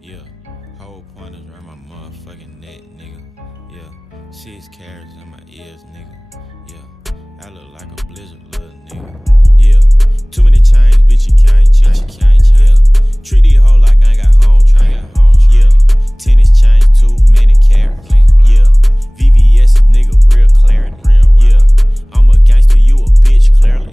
Yeah, whole point is around my motherfucking neck, nigga. Yeah, six karats in my ears, nigga. Yeah, I look like a blizzard, little nigga.